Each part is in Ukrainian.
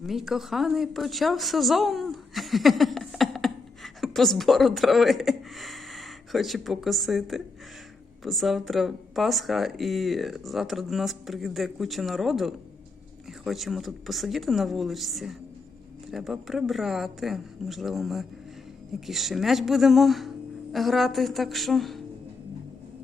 Мій коханий почав сезон по збору трави. Хочу покосити. Завтра Пасха і завтра до нас прийде куча народу. І хочемо тут посидіти на вуличці. Треба прибрати. Можливо, ми якийсь ще м'яч будемо грати, так що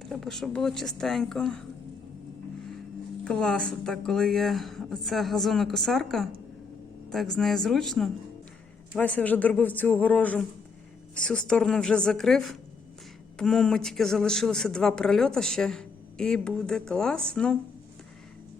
треба, щоб було чистенько. Клас, так, коли є оця газонокосарка, так з нею зручно. Вася вже доробив цю огорожу, всю сторону вже закрив. По-моєму, тільки залишилося два прольота ще, і буде класно.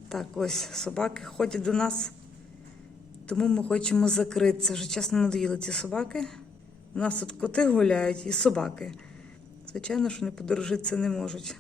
Так, ось собаки ходять до нас, тому ми хочемо закритися. Вже чесно надоїли ці собаки. У нас тут коти гуляють і собаки. Звичайно, що не подорожитися не можуть.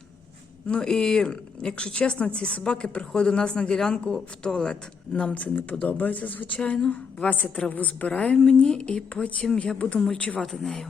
Ну і якщо чесно, ці собаки приходять до нас на ділянку в туалет. Нам це не подобається, звичайно. Вася траву збирає мені, і потім я буду мульчувати нею.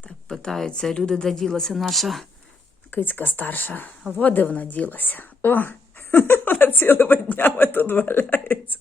Так питаються люди, де ділася наша кицька старша. Води вона ділася. О, вона цілими днями тут валяється.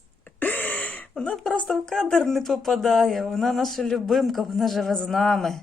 Вона просто в кадр не попадає. Вона наша любимка, вона живе з нами.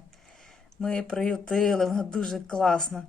Ми її приютили, вона дуже класна.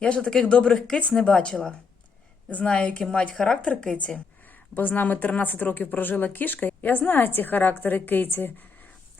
Я ж таких добрих киць не бачила. Знаю, які мають характер киці, бо з нами 13 років прожила кішка. Я знаю ці характери киці.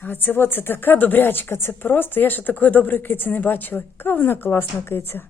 А це от, це така добрячка, це просто. Я ще такої доброї киці не бачила. Яка вона класна киця.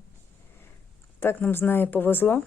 Так нам з нею повезло.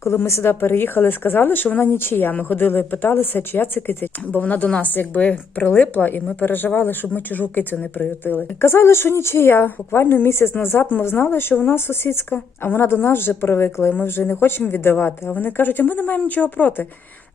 Коли ми сюди переїхали, сказали, що вона нічия. Ми ходили і питалися, чия це киця, бо вона до нас якби прилипла, і ми переживали, щоб ми чужу кицю не приютили. Казали, що нічия. Буквально місяць назад ми знали, що вона сусідська, а вона до нас вже привикла, і ми вже не хочемо віддавати. А вони кажуть, а ми не маємо нічого проти.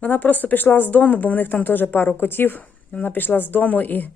Вона просто пішла з дому, бо в них там теж пару котів. Вона пішла з дому і,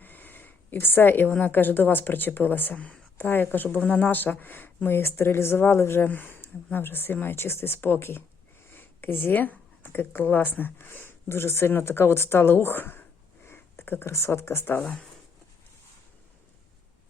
і все. І вона каже, до вас причепилася. Та я кажу, бо вона наша. Ми її стерилізували вже. Вона вже всі має чистий спокій. Кизі, така класна. Дуже сильно така от стала ух. Така красотка стала.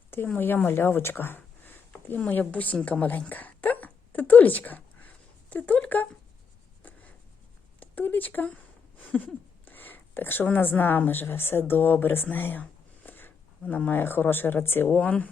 Ти моя малявочка. Ти моя бусінька маленька. Та? Титулечка. Титулька. Титулечка. Так що вона з нами живе, все добре з нею. Вона має хороший раціон.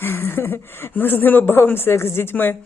Ми з ними бавимося, як з дітьми.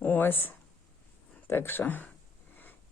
Ось. Так що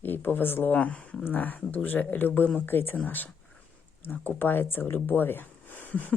їй повезло. Вона дуже любима киця наша. Вона купається в любові.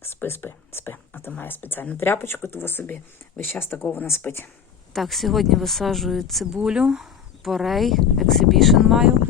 Спи, спи, спи. А то має спеціальну тряпочку, того собі весь час такого вона спить. Так, сьогодні висаджую цибулю, порей, ексибішн маю.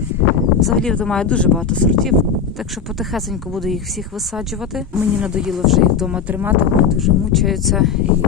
Взагалі то маю дуже багато сортів, так що потихесенько буду їх всіх висаджувати. Мені надоїло вже їх вдома тримати, вони дуже мучаються. І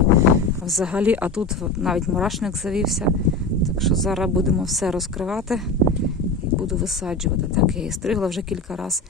взагалі, а тут навіть мурашник завівся. Так що зараз будемо все розкривати і буду висаджувати. Так, я її стригла вже кілька разів.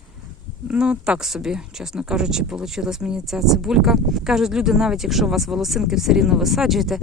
Ну, так собі, чесно кажучи, вийшла мені ця цибулька. Кажуть, люди, навіть якщо у вас волосинки все рівно висаджуєте,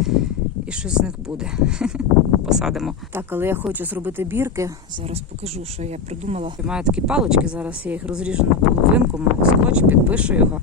і щось з них буде. Посадимо. Так, але я хочу зробити бірки. Зараз покажу, що я придумала. Я маю такі палички, зараз я їх розріжу на половинку, маю скотч, підпишу його,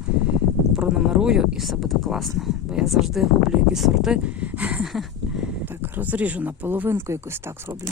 пронумерую і все буде класно. Бо я завжди гублю якісь сорти. Так, розріжу на половинку, якось так зроблю.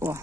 О.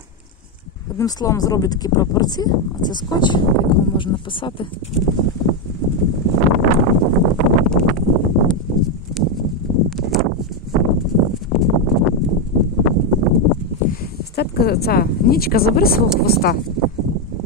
Одним словом, зроблю такі пропорції. Оце скотч, по якому можна написати. Стетка, ця нічка, забери свого хвоста.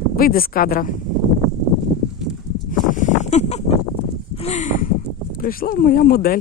Вийди з кадра. Прийшла моя модель.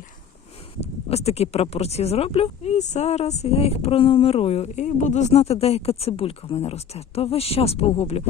Ось такі пропорції зроблю. І зараз я їх пронумерую. І буду знати, де яка цибулька в мене росте. То весь час погублю.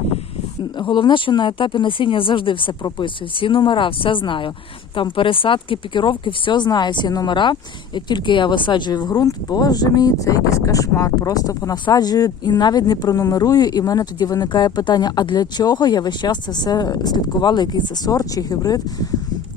Головне, що на етапі насіння завжди все прописую. Всі номера, все знаю. Там пересадки, пікіровки, все знаю, всі номера. Як тільки я висаджую в ґрунт, боже мій, це якийсь кошмар. Просто понасаджую і навіть не пронумерую. І в мене тоді виникає питання: а для чого я весь час це все слідкувала, який це сорт чи гібрид?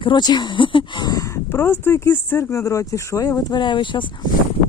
Коротше, просто якийсь цирк на дроті. Що я витворяю час?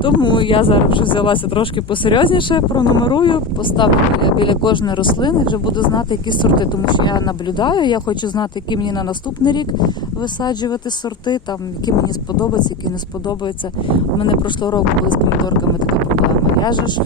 Тому я зараз вже взялася трошки посерйозніше, пронумерую, поставлю біля, біля кожної рослини, вже буду знати, які сорти, тому що я наблюдаю, я хочу знати, які мені на наступний рік висаджувати сорти, там, які мені сподобаються, які не сподобаються. У мене прошлого року були з помідорками така проблема. Я же ж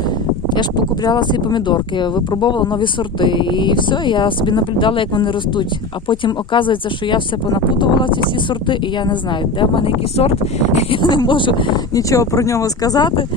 я ж покупляла свої помідорки, випробовувала нові сорти, і все, я собі наблюдала, як вони ростуть. А потім оказується, що я все понапутувала ці всі сорти, і я не знаю, де в мене який сорт, я не можу нічого про нього сказати.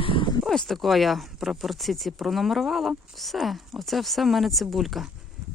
Ось такого я пропорції ці пронумерувала. Все, оце все в мене цибулька.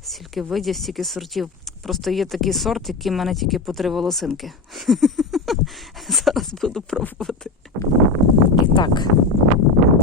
Стільки видів, стільки сортів. Просто є такий сорт, який в мене тільки по три волосинки. Зараз буду пробувати. І так,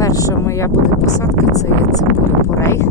перша моя буде посадка це є цибуля порей.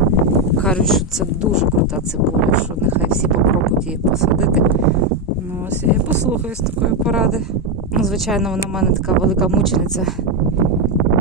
Кажуть, що це дуже крута цибуля, що нехай всі попробують її посадити. Ну ось я послухаю з такої поради. Ну, звичайно, вона в мене така велика мучениця.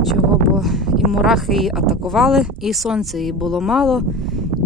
Чого, бо і мурахи її атакували, і сонця їй було мало,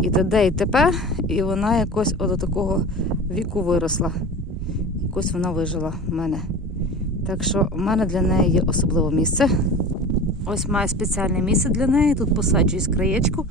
і т.д. і т.п. І вона якось до такого віку виросла. Якось вона вижила в мене. Так що в мене для неї є особливе місце. Ось маю спеціальне місце для неї. Тут посаджую з краєчку,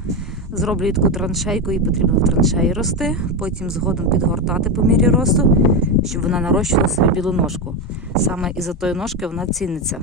зроблю таку траншейку, їй потрібно в траншеї рости, потім згодом підгортати по мірі росту, щоб вона нарощувала собі білу ножку. Саме із-за тої ножки вона ціниться.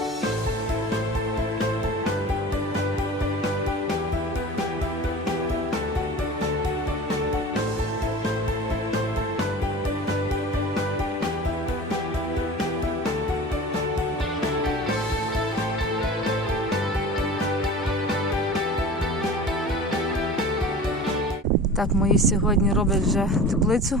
Так, мої сьогодні роблять вже теплицю,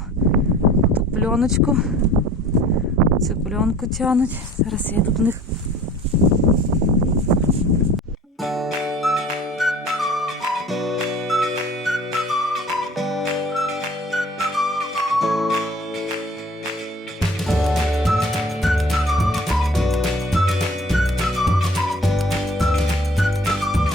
ту пленочку. Цю пленку тянуть. Зараз я йду до них.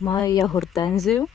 Маю я гортензію.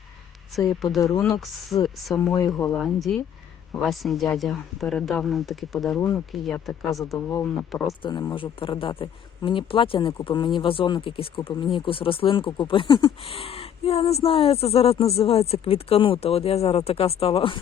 Це є подарунок з самої Голландії. Васін дядя передав нам такий подарунок, і я така задоволена, просто не можу передати. Мені плаття не купи, мені вазонок якийсь купи, мені якусь рослинку купи. Я не знаю, це зараз називається квітканута. От я зараз така стала.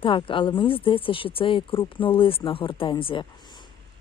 Так, але мені здається, що це є крупнолисна гортензія.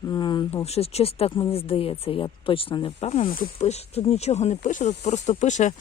Ну, щось, щось так мені здається, я точно не впевнена. Тут пише, тут нічого не пише, тут просто пише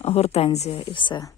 гортензія і все.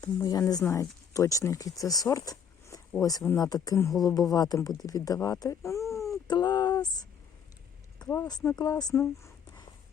Тому я не знаю точно, який це сорт. Ось вона таким голубоватим буде віддавати. М, клас! Класно, класно.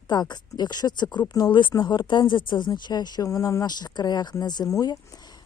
Так, якщо це крупнолисна гортензія, це означає, що вона в наших краях не зимує.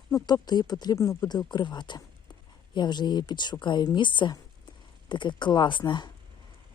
Ну, тобто її потрібно буде укривати. Я вже її підшукаю місце. Таке класне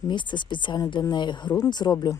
місце спеціально для неї. Ґрунт зроблю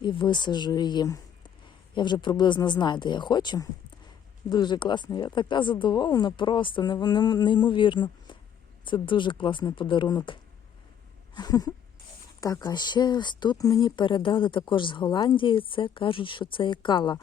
і висаджу її. Я вже приблизно знаю, де я хочу. Дуже класно. Я така задоволена, просто неймовірно. Це дуже класний подарунок. Так, а ще ось тут мені передали також з Голландії. Це кажуть, що це екала.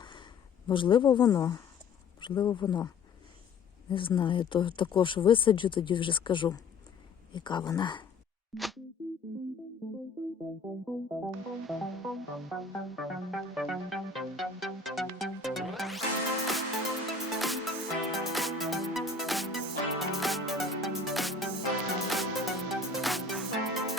Можливо, воно. Можливо, воно. Не знаю, то також висаджу, тоді вже скажу, яка вона.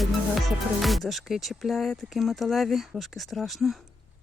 Сьогодні Вася привіз дошки чіпляє такі металеві. Трошки страшно.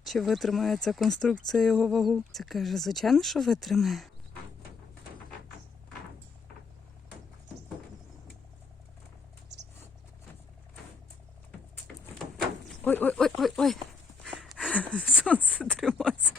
Чи витримає ця конструкція його вагу? Це каже, звичайно, що витримає. Ой, ой, ой, ой, ой. Сонце тримається.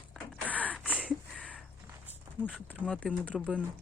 Мушу тримати йому дробину.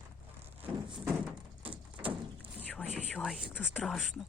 Ой-ой-ой, як страшно.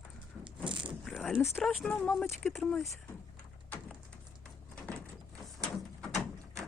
Реально страшно, мамочки, тримайся.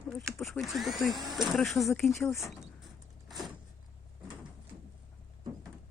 Хочу пошвидше до той криша закінчилась.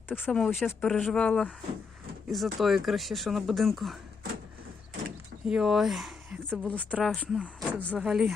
Так само зараз переживала із-за тої криші, що на будинку. Йой, як це було страшно. Це взагалі.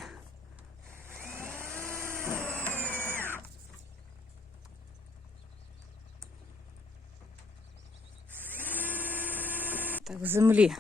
Землі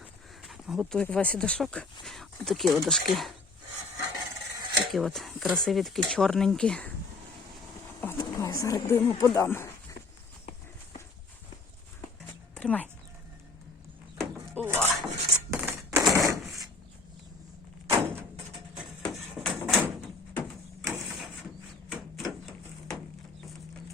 готую Васі дошок. Такі от дошки. Такі от красиві, такі чорненькі. От, ой, зараз йому подам. Тримай. О!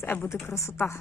Це буде красота.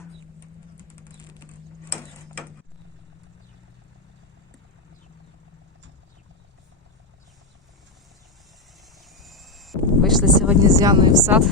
З в сад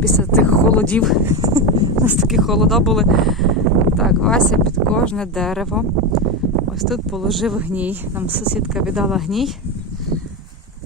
після тих холодів. У нас такі холода були. Так, Вася під кожне дерево. Ось тут положив гній. Нам сусідка віддала гній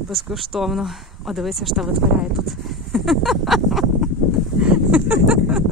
безкоштовно. О, дивися, що витворяє тут.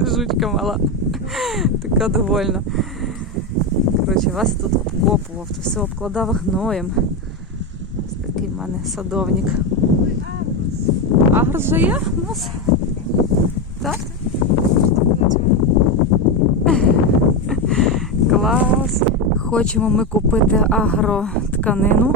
Жучка мала. Така довольна. Коротше, Вася тут обкопував, то все обкладав гноєм. Ось такий в мене садовник. Агрос вже є у нас? Так? Клас. Хочемо ми купити агротканину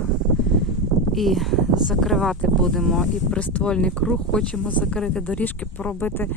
і закривати будемо. І приствольний круг хочемо закрити, доріжки поробити,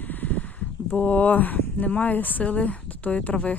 бо немає сили до тої трави.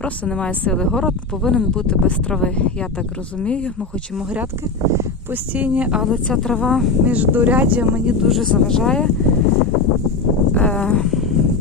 Просто немає сили. Город повинен бути без трави. Я так розумію. Ми хочемо грядки постійні, але ця трава між доряддя мені дуже заважає. Е,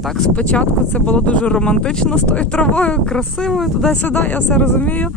так, спочатку це було дуже романтично з тою травою, красивою, туди-сюди, я все розумію.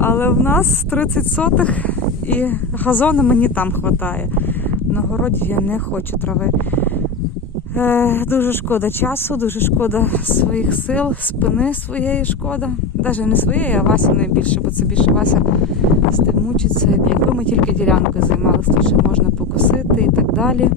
Але в нас 30 сотих і газону мені там вистачає. На городі я не хочу трави. Е, дуже шкода часу, дуже шкода своїх сил, спини своєї шкода. Навіть не своєї, а Васі найбільше, бо це більше Вася з тим мучиться. Якби ми тільки ділянкою займалися, то ще можна покосити і так далі.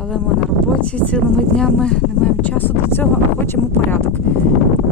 Але ми на роботі цілими днями не маємо часу до цього, а хочемо порядок.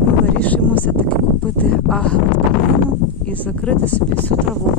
Ми вирішуємо все-таки купити агротканину і закрити собі всю траву.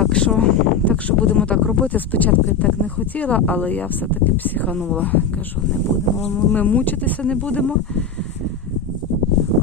Так що, так що будемо так робити. Спочатку я так не хотіла, але я все-таки психанула. Кажу, не будемо. Ми мучитися не будемо.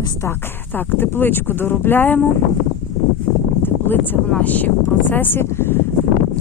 Ось так. Так, тепличку доробляємо. Теплиця в нас ще в процесі.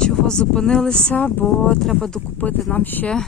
Чого зупинилися, бо треба докупити нам ще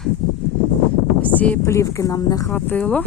ось цієї плівки нам не хватило.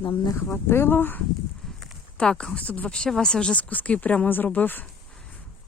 Нам не хватило. Так, ось тут взагалі Вася вже з куски прямо зробив.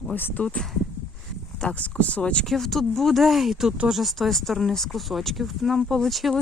Ось тут. Так, з кусочків тут буде. І тут теж з тої сторони з кусочків нам вийшло.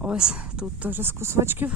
Ось тут теж з кусочків.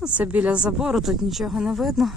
Ну, Це біля забору, тут нічого не видно.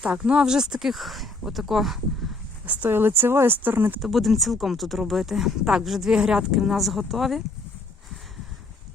Так, ну а вже з таких, отако, з тої лицевої сторони, то будемо цілком тут робити. Так, вже дві грядки в нас готові.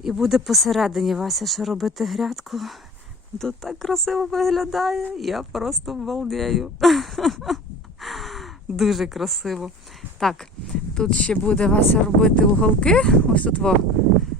І буде посередині Вася ще робити грядку. Тут так красиво виглядає. Я просто балдею. Дуже красиво. Так, тут ще буде Вася робити уголки. Ось тут во.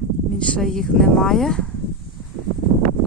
Більше їх немає.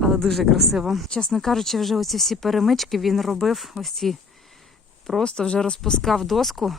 Але дуже красиво. Чесно кажучи, вже оці всі перемички він робив ось ці. Просто вже розпускав доску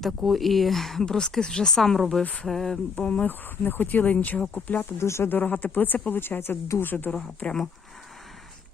таку і бруски вже сам робив, е, бо ми не хотіли нічого купляти. Дуже дорога теплиця виходить, дуже дорога прямо.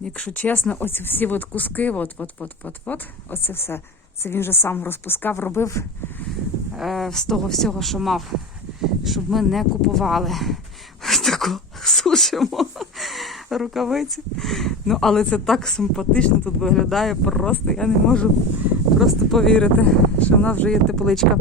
Якщо чесно, оці всі от куски, от, от, от, от, от, оце все. Це він вже сам розпускав, робив е, з того всього, що мав, щоб ми не купували. Ось таку сушимо рукавиці. Ну, але це так симпатично тут виглядає. Просто я не можу просто повірити, що в нас вже є тепличка.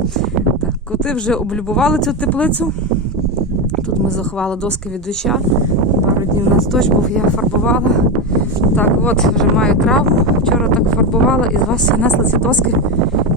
Так, коти вже облюбували цю теплицю. Тут ми заховали доски від доща. Пару днів у нас дощ був, я фарбувала. Так, от вже маю травму. Вчора так фарбувала і з вас несла ці доски.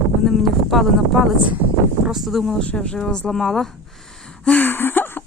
Вони мені впали на палець. Просто думала, що я вже його зламала.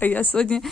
А я сьогодні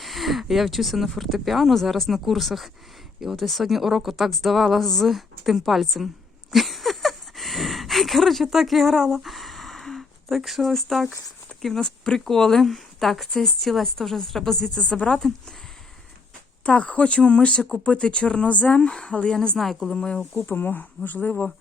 я вчуся на фортепіано зараз на курсах. І от я сьогодні урок так здавала з тим пальцем. Коротше, так і грала. Так що ось так. Такі в нас приколи. Так, цей стілець теж треба звідси забрати. Так, хочемо ми ще купити чорнозем, але я не знаю, коли ми його купимо. Можливо,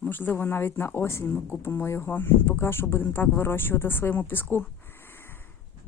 можливо, навіть на осінь ми купимо його. Поки що будемо так вирощувати в своєму піску.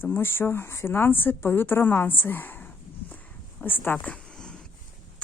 Тому що фінанси поють романси. Ось так.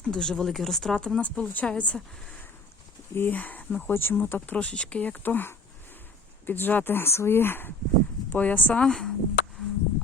Дуже великі розтрати в нас виходить. І ми хочемо так трошечки як то піджати свої пояса,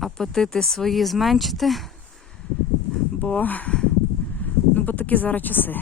апетити свої зменшити. Бо, ну, бо такі зараз часи.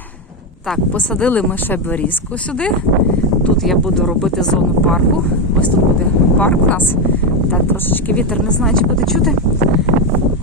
Так, посадили ми ще берізку сюди. Тут я буду робити зону парку. Ось тут буде парк у нас. Так, трошечки вітер не знаю, чи буде чути.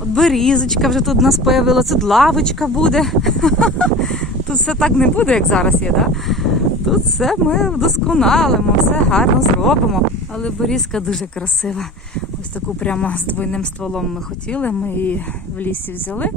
От берізочка вже тут у нас появилася, тут лавочка буде. Тут все так не буде, як зараз є, да? Тут все ми вдосконалимо, все гарно зробимо. Але берізка дуже красива. Ось таку прямо з двойним стволом ми хотіли. Ми її в лісі взяли.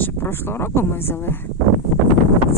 Ще прошлого року ми взяли.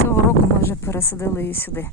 Цього року ми вже пересадили її сюди.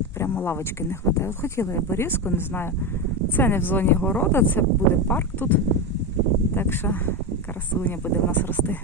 От прямо лавочки не вистачає. От хотіла я берізку, не знаю. Це не в зоні города, це буде парк тут. Так що красуня буде в нас рости.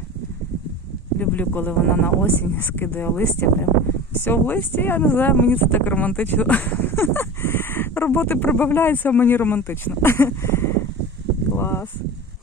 Люблю, коли вона на осінь скидає листя. Прям все в листі, я не знаю, мені це так романтично. Роботи прибавляються, а мені романтично. Клас.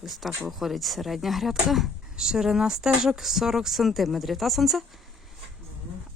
Ось так виходить середня грядка. Ширина стежок 40 см. Та сонце?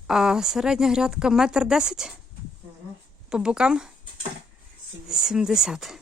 А середня грядка метр десять? По бокам? 70.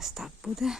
Ось так буде.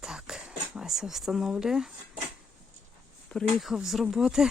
Так, Вася встановлює. Приїхав з роботи.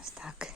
Ось так.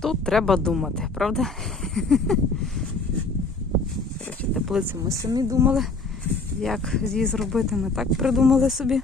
Тут треба думати, правда? Теплицю ми самі думали, як її зробити. Ми так придумали собі.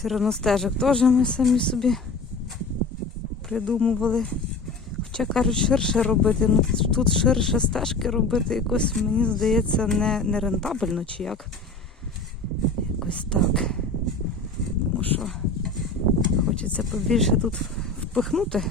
Ширину стежок теж ми самі собі придумували. Хоча кажуть, ширше робити. Ну тут ширше стежки робити якось, мені здається, не, не рентабельно чи як. Якось так. Тому що хочеться побільше тут впихнути.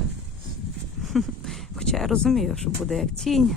Розумію, що буде як тінь,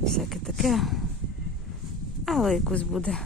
всяке таке. Але якось буде.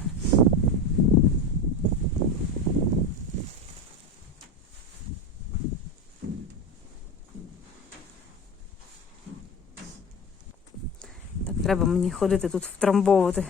Так, треба мені ходити тут втрамбовувати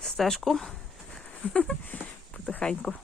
стежку. Потихеньку.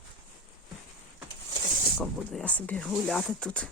Буду я собі гуляти тут.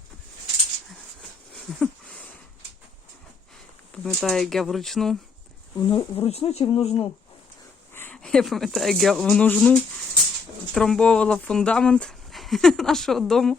Пам'ятаю, як я вручну. Вну- Вручну чи в нужну? Я пам'ятаю, як я в нужну трамбовувала фундамент нашого дому.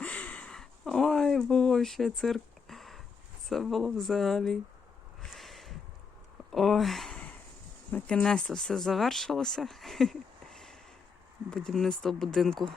Ой, було ще цирк. Це було взагалі. Ой, накінець все завершилося. Будівництво будинку.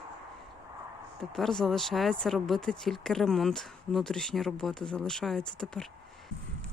Тепер залишається робити тільки ремонт. Внутрішні роботи залишаються тепер.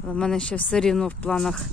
Але в мене ще все рівно в планах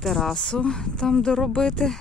терасу там доробити.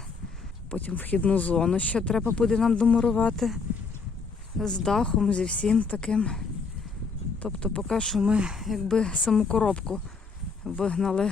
Потім вхідну зону ще треба буде нам домурувати з дахом, зі всім таким. Тобто поки що ми якби саму коробку вигнали,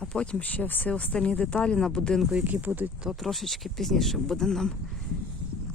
а потім ще всі останні деталі на будинку, які будуть, то трошечки пізніше буде нам.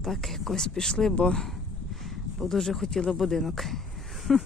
Так якось пішли, бо, бо дуже хотіли будинок.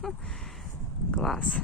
Клас.